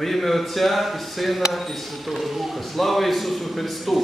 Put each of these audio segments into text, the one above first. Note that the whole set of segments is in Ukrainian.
Во ім'я Отця і Сина, і Святого Духа. Слава Ісусу Христу!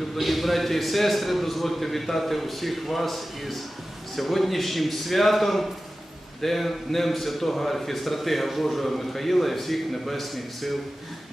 Люблені браті і сестри, дозвольте вітати усіх вас із сьогоднішнім святом, Днем Святого Архістратига Божого Михаїла і всіх небесних сил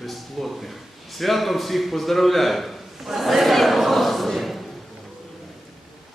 безплотних. Святом всіх поздравляю!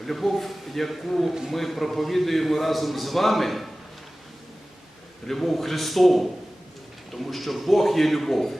Любов, яку ми проповідуємо разом з вами, любов Христову, тому що Бог є любов.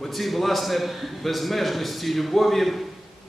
Оцій, власне, безмежності любові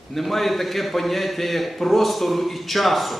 немає таке поняття, як простору і часу.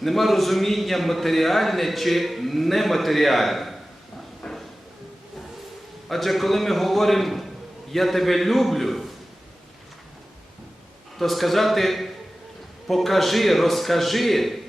Нема розуміння матеріальне чи нематеріальне. Адже коли ми говоримо Я тебе люблю, то сказати покажи, розкажи,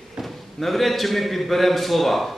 навряд чи ми підберемо слова.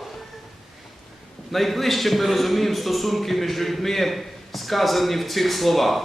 Найближче ми розуміємо стосунки між людьми, сказані в цих словах.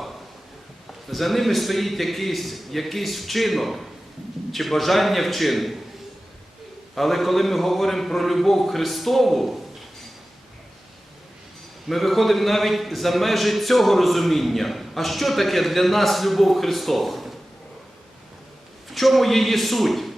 За ними стоїть якийсь, якийсь вчинок чи бажання вчинку. Але коли ми говоримо про любов Христову, ми виходимо навіть за межі цього розуміння. А що таке для нас любов Христова? В чому її суть?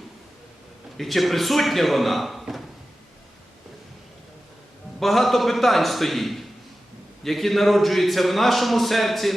І чи присутня вона? Багато питань стоїть, які народжуються в нашому серці.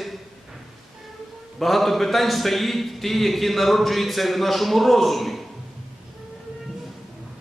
Багато питань стоїть ті, які народжуються в нашому розумі.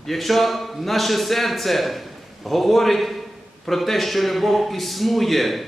Якщо наше серце говорить про те, що любов існує,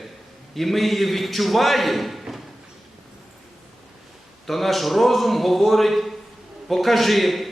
і ми її відчуваємо, то наш розум говорить, покажи,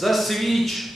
засвіч.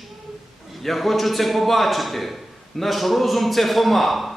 Я хочу це побачити. Наш розум це Фома.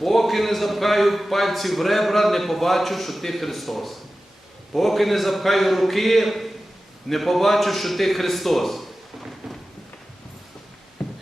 Поки не запхаю пальці в ребра, не побачу, що ти Христос. Поки не запхаю руки, не побачу, що ти Христос.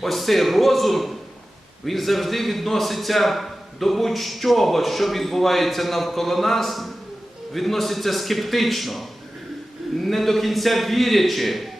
Ось цей розум, він завжди відноситься до будь-чого, що відбувається навколо нас, відноситься скептично, не до кінця вірячи.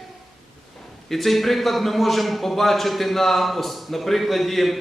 І цей приклад ми можемо побачити на, на прикладі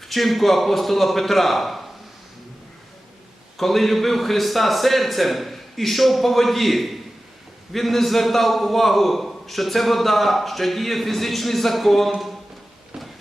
вчинку апостола Петра. Коли любив Христа серцем, ішов по воді. Він не звертав увагу, що це вода, що діє фізичний закон,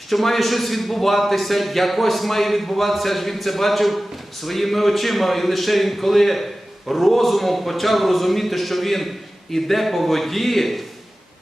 що має щось відбуватися, якось має відбуватися, аж він це бачив своїми очима. І лише він, коли розумом почав розуміти, що він іде по воді,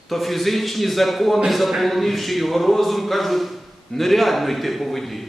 то фізичні закони, заполонивши його розум, кажуть, нереально йти по воді.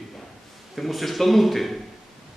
Ти мусиш тонути.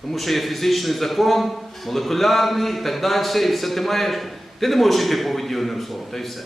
Тому що є фізичний закон, молекулярний і так далі, і все ти маєш. Ти не можеш йти по воді одним словом, та й все.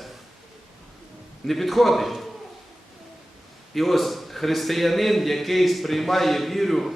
Не підходить. І ось християнин, який сприймає віру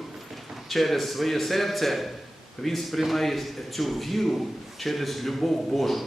через своє серце, він сприймає цю віру через любов Божу.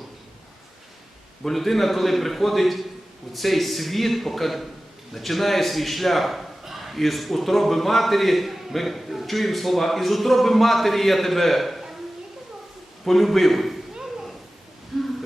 Бо людина, коли приходить у цей світ, поки починає свій шлях із утроби матері, ми чуємо слова, із утроби матері я тебе полюбив.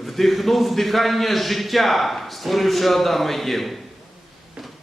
Вдихнув дихання життя, створивши Адама і Єву.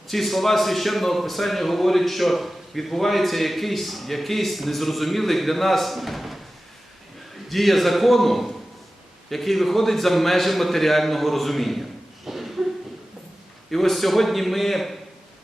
Ці слова священного Писання говорять, що відбувається якийсь, якийсь незрозумілий для нас дія закону, який виходить за межі матеріального розуміння. І ось сьогодні ми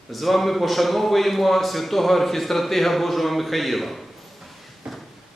з вами пошановуємо святого архістратига Божого Михаїла.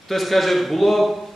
Хтось каже, було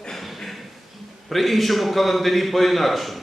при іншому календарі по-інакшому.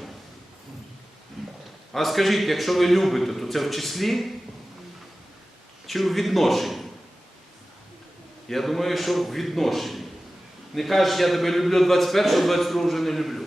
А скажіть, якщо ви любите, то це в числі чи в відношенні? Я думаю, що в відношенні. Не кажеш, я тебе люблю 21-го, 22 го вже не люблю.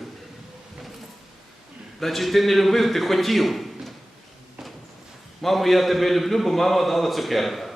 Значить, ти не любив, ти хотів. Мамо, я тебе люблю, бо мама дала цукерка.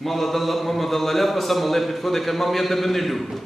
Мама дала, мама дала ляпаса, мале підходить, каже, мам, я тебе не люблю.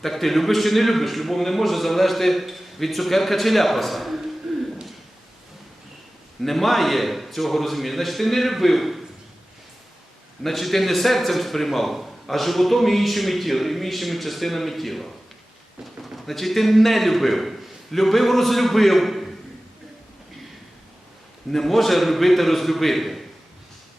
Так ти любиш чи не любиш? Любов не може залежати від цукерка чи ляпаса. Немає цього розуміння. Значить, ти не любив. Значить, ти не серцем сприймав, а животом і іншими тілами, і іншими частинами тіла. Значить, ти не любив. Любив, розлюбив. не може любити розлюбити.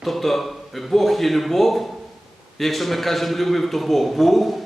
Тобто Бог є любов. Якщо ми кажемо любив, то Бог був.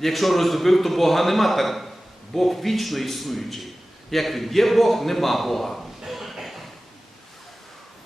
Якщо розлюбив, то Бога нема. Так Бог вічно існуючий. Як він? Є Бог, нема Бога.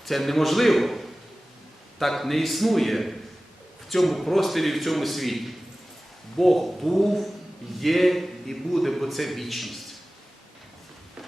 Це неможливо. Так не існує в цьому просторі, в цьому світі. Бог був, є і буде, бо це вічність.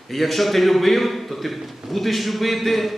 І якщо ти любив, то ти будеш любити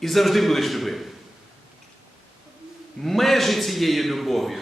і завжди будеш любити. Межі цієї любові,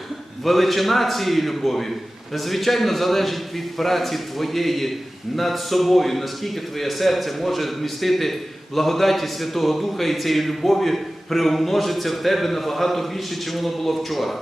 величина цієї любові, звичайно, залежить від праці твоєї над собою, наскільки твоє серце може вмістити благодаті Святого Духа і цієї любові приумножиться в тебе набагато більше, чим воно було вчора.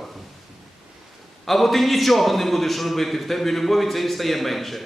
Або ти нічого не будеш робити, в тебе любові це і стає менше.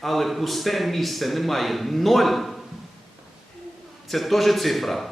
Але пусте місце немає. Ноль це теж цифра.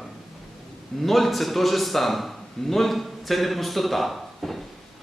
Ноль це теж стан. Ноль це не пустота.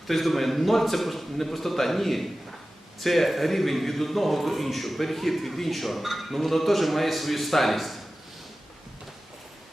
Хтось думає, ноль це не пустота. Ні. Це рівень від одного до іншого, перехід від іншого. Ну воно теж має свою сталість.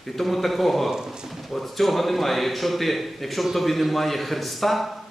І тому такого, от цього немає. Якщо, ти, якщо в тобі немає Христа,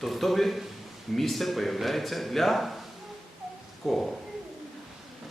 то в тобі місце появляється для кого?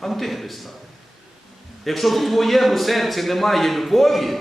Антихриста. Якщо в твоєму серці немає любові,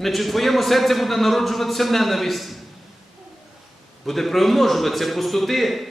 значить в твоєму серці буде народжуватися ненависть. Буде примножуватися пустоти.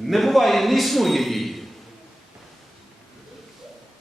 Не буває, не існує її.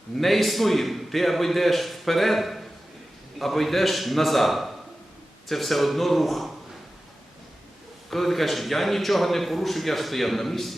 Не існує. Ти або йдеш вперед, або йдеш назад. Це все одно рух. Коли ти кажеш, я нічого не порушив, я стояв на місці.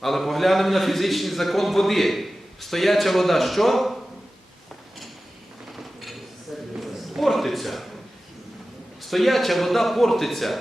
Але поглянемо на фізичний закон води. Стояча вода що? Портиться. Стояча вода портиться.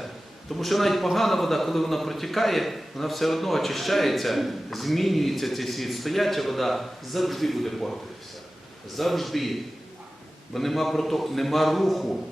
Тому що навіть погана вода, коли вона протікає, вона все одно очищається, змінюється цей світ. Стояча вода завжди буде портитися. Завжди. Бо нема, проток, нема руху.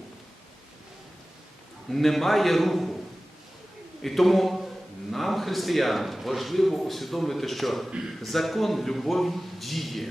Немає руху. І тому нам, християнам, важливо усвідомити, що закон любові діє.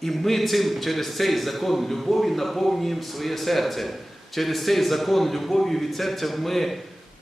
І ми цим, через цей закон любові наповнюємо своє серце. Через цей закон любові від серця ми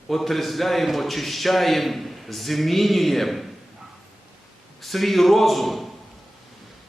отрезвляємо, очищаємо, змінюємо свій розум.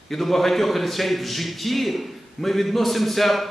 І до багатьох речей в житті ми відносимося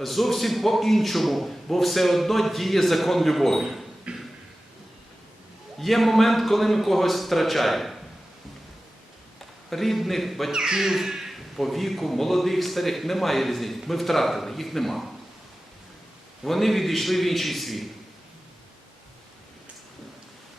зовсім по-іншому, бо все одно діє закон любові. Є момент, коли ми когось втрачаємо. Рідних, батьків, по віку, молодих, старих, немає різниці. Ми втратили, їх нема. Вони відійшли в інший світ.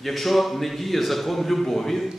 Якщо не діє закон любові,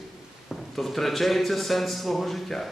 то втрачається сенс твого життя.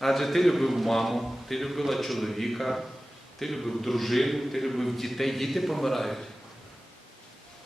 Адже ти любив маму, ти любила чоловіка, ти любив дружину, ти любив дітей, діти помирають.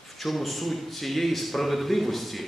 В чому суть цієї справедливості?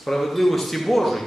Справедливості Божої.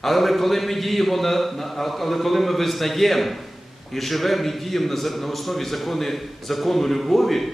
Але коли ми діємо на, на але коли ми визнаємо і живемо і діємо на, на основі закони, закону любові,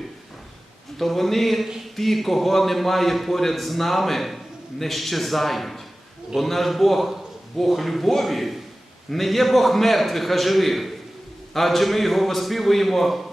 то вони, ті, кого немає поряд з нами, не щезають. Бо наш Бог, Бог любові, не є Бог мертвих, а живих. Адже ми його воспівуємо,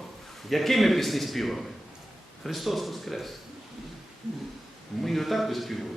якими пісні співами? Христос Воскрес. Ми його так виспівуємо.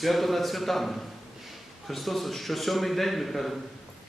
Свято над святами. Христос, що сьомий день, ми кажемо,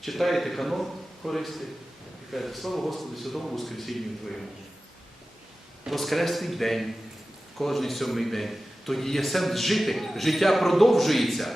читаєте канон хористи і кажете, слава Господу, святому Воскресінню Твоєму. Воскресний день, кожний сьомий день. Тоді є сенс жити. Життя продовжується.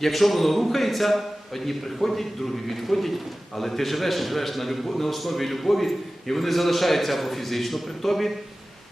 Якщо воно рухається, одні приходять, другі відходять, але ти живеш, живеш на, любов, на основі любові, і вони залишаються або фізично при тобі,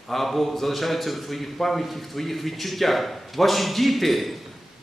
або залишаються в твоїх пам'яті, в твоїх відчуттях. Ваші діти,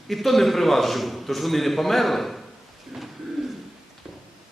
і то не при вас живуть, тож вони не померли.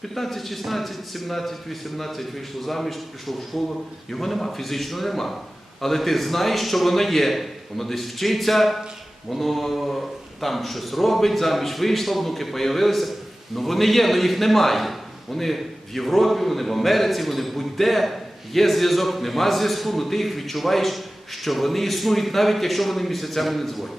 15, 16, 17, 18 вийшло заміж, пішов в школу, його нема, фізично нема. Але ти знаєш, що воно є. Воно десь вчиться, воно там щось робить, заміж вийшло, внуки появилися. Ну вони є, але їх немає. Вони в Європі, вони в Америці, вони будь-де, є зв'язок, нема зв'язку, але ти їх відчуваєш, що вони існують, навіть якщо вони місяцями не дзвонять.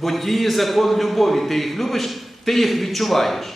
Бо діє закон любові. Ти їх любиш, ти їх відчуваєш.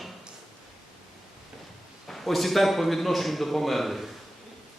Ось і так по відношенню до померлих.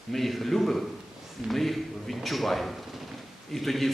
Ми їх любимо, і ми їх відчуваємо. І тоді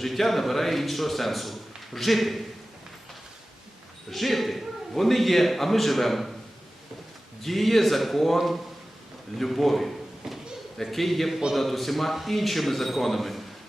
життя набирає іншого сенсу. Жити. Жити. Вони є, а ми живемо. Діє закон любові, який є понад усіма іншими законами.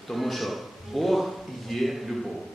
Тому що Бог є любов.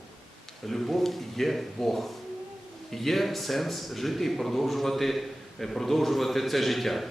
Любов є Бог. Є сенс жити і продовжувати, е, продовжувати це життя.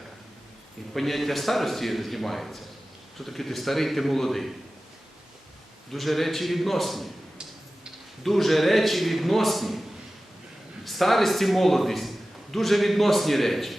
І поняття старості знімається. Що таке ти старий, ти молодий? Дуже речі відносні. Дуже речі відносні. Старість і молодість дуже відносні речі.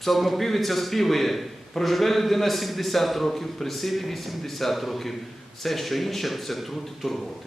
Псалмопівиця співає, проживе людина 70 років, при силі 80 років. Все, що інше, це труд і турботи.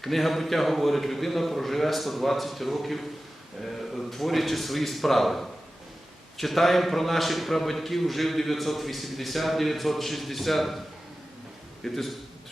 Книга буття говорить, людина проживе 120 років, е, творячи свої справи. Читаємо про наших прабатьків, жив 980-960.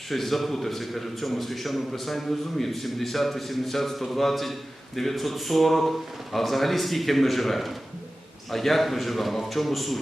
Щось запутався, каже, в цьому священному писанні не розумію. 70, 80, 120, 940. А взагалі скільки ми живемо? А як ми живемо? А в чому суть?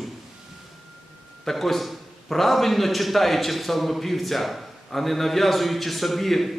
Так ось, правильно читаючи псалмопівця, а не нав'язуючи собі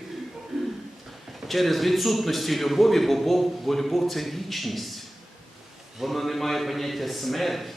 через відсутності любові, бо, Бог, бо любов це вічність. Воно не має поняття смерті,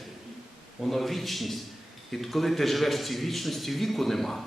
воно вічність. І коли ти живеш в цій вічності, віку нема.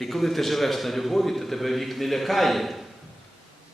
І коли ти живеш на любові, то тебе вік не лякає.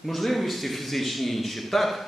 Можливості фізичні інші, так.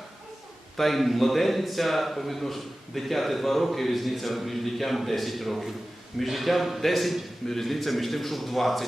Та й младенця по відношенню дитяти 2 роки, різниця між дитям 10 років. Між дитям 10 різниця між тим, що в 20.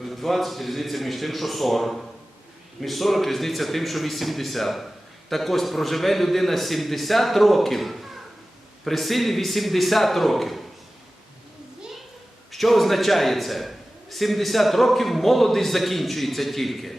В 20 різниця між тим, що 40. Між 40 різниця тим, що 80. Так ось проживе людина 70 років, при силі 80 років. Що означає це? 70 років молодість закінчується тільки,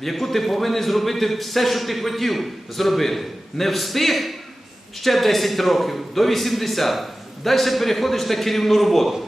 в яку ти повинен зробити все, що ти хотів зробити. Не встиг ще 10 років до 80. Далі переходиш на керівну роботу.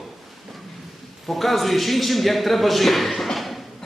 Показуєш іншим, як треба жити.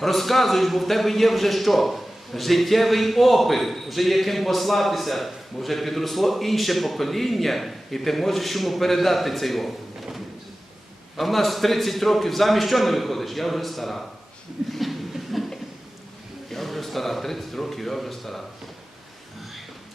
Розказуєш, бо в тебе є вже що? Життєвий опит, вже яким послатися, бо вже підросло інше покоління, і ти можеш йому передати цей опит. А в нас 30 років заміж що не виходиш? Я вже стара. Я вже стара, 30 років, я вже стара.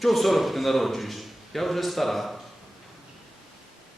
Чого в 40 не народжуєш? Я вже стара.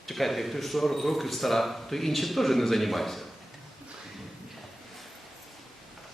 Чекайте, як ти 40 років стара, то іншим теж не займайся.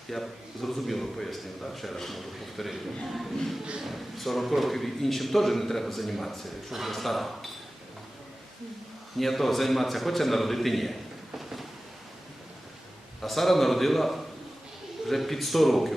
Я зрозуміло пояснив, так? ще раз можу повторити. 40 років іншим теж не треба займатися, якщо вже стара. Ні, то займатися хоче народити, ні. А Сара народила вже під 100 років.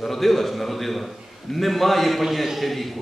Народила ж, народила. Немає поняття віку.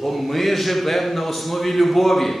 Бо ми живемо на основі любові.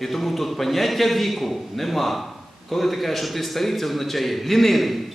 І тому тут поняття віку нема. Коли ти кажеш, що ти старий, це означає лінивий.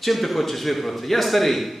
Чим ти хочеш виправити? Я старий.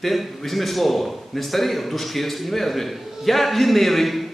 Ти візьми слово, не старий, а в зніми. Я лінивий.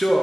Все.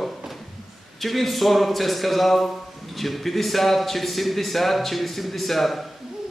Чи він 40 це сказав, чи 50, чи 70, чи 80.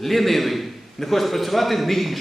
Лінивий. Не хочеш працювати, не їж.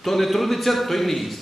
Хто не трудиться, той не їсть.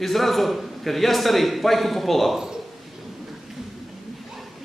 І зразу каже, я старий, пайку пополам.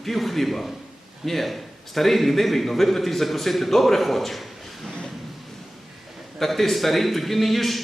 Пів хліба. Ні, старий лінивий, але випити і закусити добре хоче. Так ти старий, тоді не їж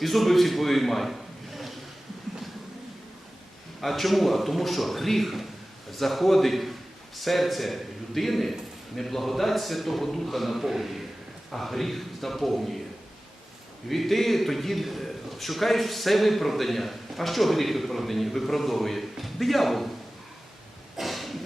і зуби всі повиймай. А чому? Тому що гріх заходить в серце людини, не благодать Святого Духа наповнює, а гріх наповнює. І ти тоді е, шукаєш все виправдання. А що гріх виправдання виправдовує? Диявол.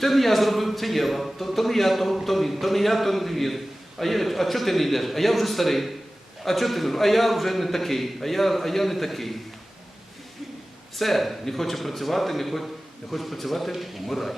Це не я зробив, це Єва. То, то не я, то, то він, то не я, то не він. А я, а чого ти не йдеш? А я вже старий. А чого ти А я вже не такий, а я, а я не такий. Все, не хоче працювати, не хоче, не хоче працювати, вмирай.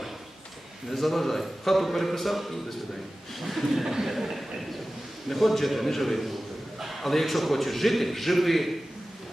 Не заважай. Хату переписав, до свидання. Не хочеш жити, не живи. Але якщо хочеш жити, живи.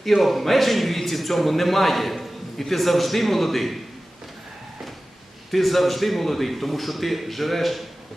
І обмежень в віці в цьому немає. І ти завжди молодий. Ти завжди молодий, тому що ти живеш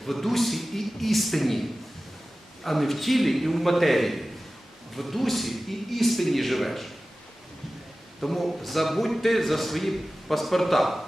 в дусі і істині, а не в тілі і в матерії. В дусі і істині живеш. Тому забудьте за свої паспорта,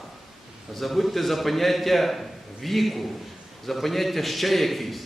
забудьте за поняття віку, за поняття ще якісь.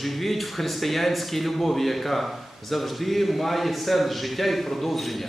Живіть в християнській любові, яка завжди має сенс життя і продовження,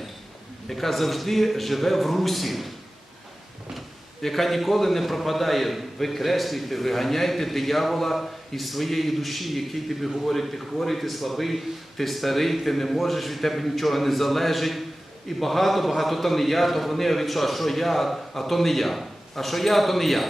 яка завжди живе в русі, яка ніколи не пропадає. Викреслюйте, виганяйте диявола із своєї душі, який тобі говорить, ти хворий, ти слабий, ти старий, ти не можеш, від тебе нічого не залежить. І багато, багато то не я, то вони, а що, я, а то не я. А що я, то не я.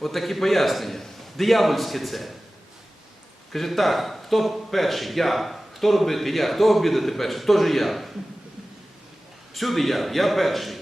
От такі пояснення. Диявольське це. Каже, так, хто перший? Я. Хто робити? Я. Хто обідати перший? Теж я. Всюди я, я перший.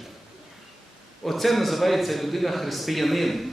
Оце називається людина християнин.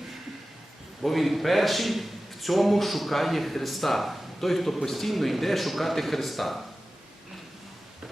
Бо він перший в цьому шукає Христа. Той, хто постійно йде шукати Христа.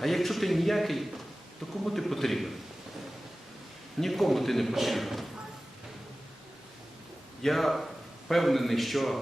А якщо ти ніякий, то кому ти потрібен? Нікому ти не потрібен. Я впевнений, що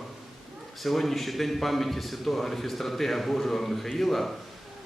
сьогоднішній день пам'яті святого архістратига Божого Михаїла,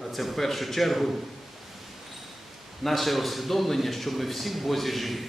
а це в першу чергу наше усвідомлення, що ми всі в Бозі живі,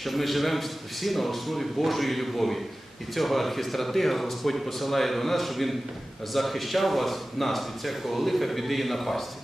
що ми живемо всі на основі Божої любові. І цього архістратига Господь посилає до нас, щоб він захищав вас, нас від всякого лиха, біди і напасті.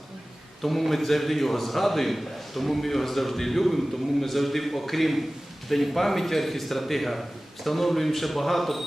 Тому ми завжди його згадуємо, тому ми його завжди любимо, тому ми завжди, окрім День пам'яті архістратига, встановлюємо ще багато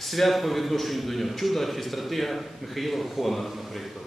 свят по відношенню до нього. Чудо архістратига Михаїла Хона, наприклад,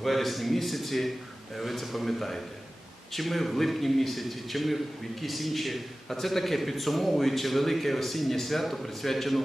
в вересні місяці, е, ви це пам'ятаєте. Чи ми в липні місяці, чи ми в якісь інші. А це таке підсумовуючи велике осіннє свято, присвячено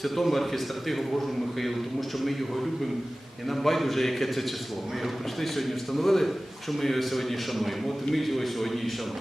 святому архістратигу Божому Михаїлу, тому що ми його любимо і нам байдуже, яке це число. Ми його прийшли сьогодні, встановили, що ми його сьогодні шануємо. От ми його сьогодні і шануємо.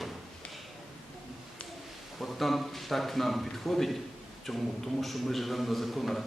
От нам так нам підходить. Чому? Тому що ми живемо на законах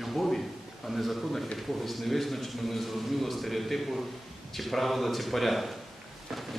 любові, а не законах якогось невизначеного, незрозумілого стереотипу чи правила, чи порядку.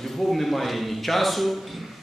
Любов не має ні часу,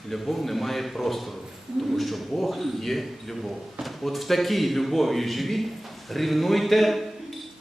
любов не має простору, тому що Бог є любов. От в такій любові живіть, рівнуйте,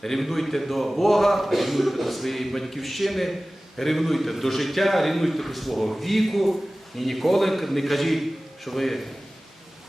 рівнуйте до Бога, рівнуйте до своєї батьківщини, рівнуйте до життя, рівнуйте до свого віку і ніколи не кажіть, що ви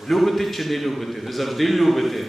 любите чи не любите. Ви завжди любите.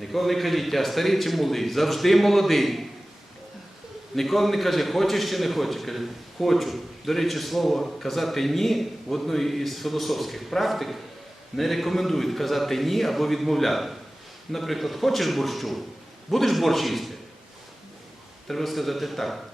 Ніколи не кажіть, я старий чи молодий, завжди молодий. Ніколи не каже, хочеш чи не хочеш. Каже, хочу. До речі, слово казати ні в одній із філософських практик не рекомендують казати ні або відмовляти. Наприклад, хочеш борщу, будеш борщ їсти. Треба сказати так,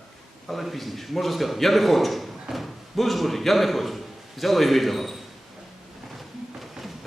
але пізніше. Можна сказати, я не хочу. Будеш борщ? Я не хочу. Взяла і видала.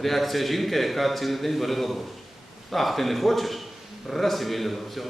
Реакція жінки, яка цілий день варила борщ. Ах, ти не хочеш? Раз і вилила, все.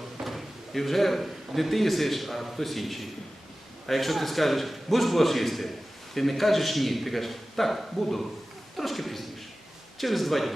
І вже не ти їсиш, а хтось інший. А якщо ти скажеш, будеш борщ їсти, ти не кажеш ні, ти кажеш, так, буду, трошки пізніше, через два дні.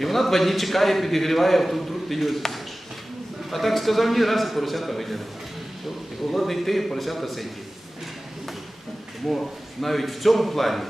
І вона два дні чекає, підігріває, а тут вдруг ти її з'їсиш. А так сказав ні, раз і поросята виділи. І голодний ти, поросята ситі. Тому навіть в цьому плані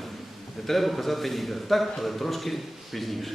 не треба казати ні. Так, але трошки пізніше.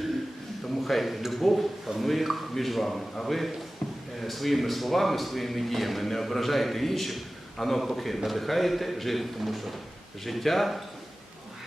Тому хай любов панує між вами, а ви е, своїми словами, своїми діями не ображаєте інших, а навпаки надихаєте жити, тому що життя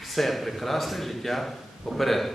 все прекрасне життя попереду.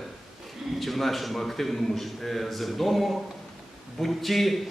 Чи в нашому активному е, земному бутті,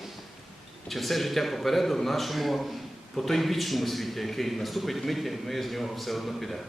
чи все життя попереду в нашому потойбічному світі, який наступить миті, ми з нього все одно підемо.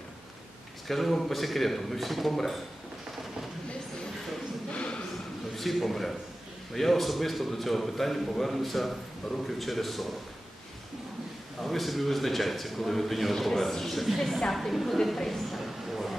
Скажу вам по секрету, ми всі помремо. Всі помремо. Але я особисто до цього питання повернуся років через 40. А ви собі визначаєте, коли ви до нього повернетеся. 60 буде 300.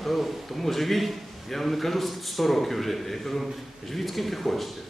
То, тому живіть, я вам не кажу 100 років жити, я кажу, живіть скільки хочете.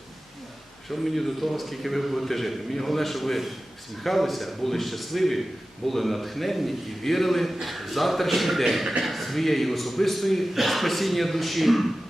Що мені до того, скільки ви будете жити? Мені головне, щоб ви всміхалися, були щасливі, були натхненні і вірили в завтрашній день своєї особистої спасіння душі,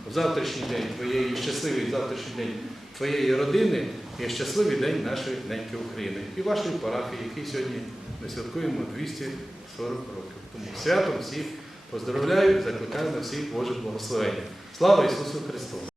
в завтрашній день твоєї щасливий завтрашній день твоєї родини і щасливий день нашої неньки України і вашої парафії, який сьогодні ми святкуємо 240 років. Тому святом всіх Поздравляю закликаю на всіх Боже благословення. Слава Ісусу Христу!